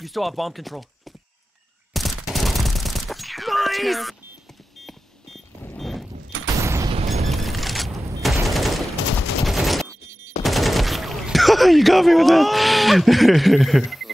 You still have bomb control. Nice! you got me with that.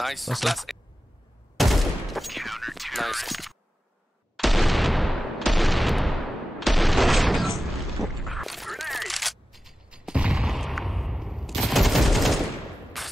Nice. That's Last. Nice.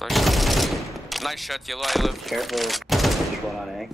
Nice shot. Nice shot, yellow. I live. Careful. There's one on A.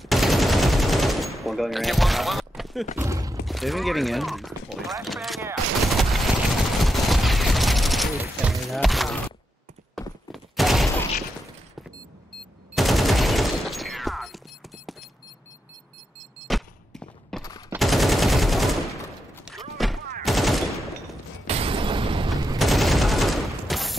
One going Okay, right. one, one. They've been getting in.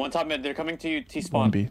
One top mid, they're coming to you, T One spawn. B.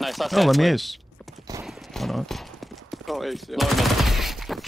Nice, last Oh, guy. let me ace. Why not? Oh, ace. Yeah. Lower mid.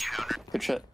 Good shit.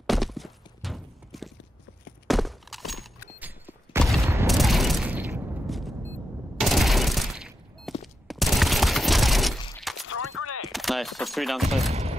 Nice, that's three downside.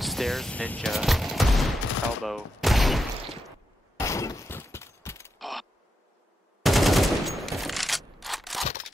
Stairs, ninja, elbow.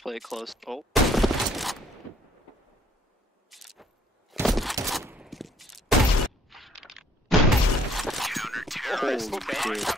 Play it close. Oh. Holy shit.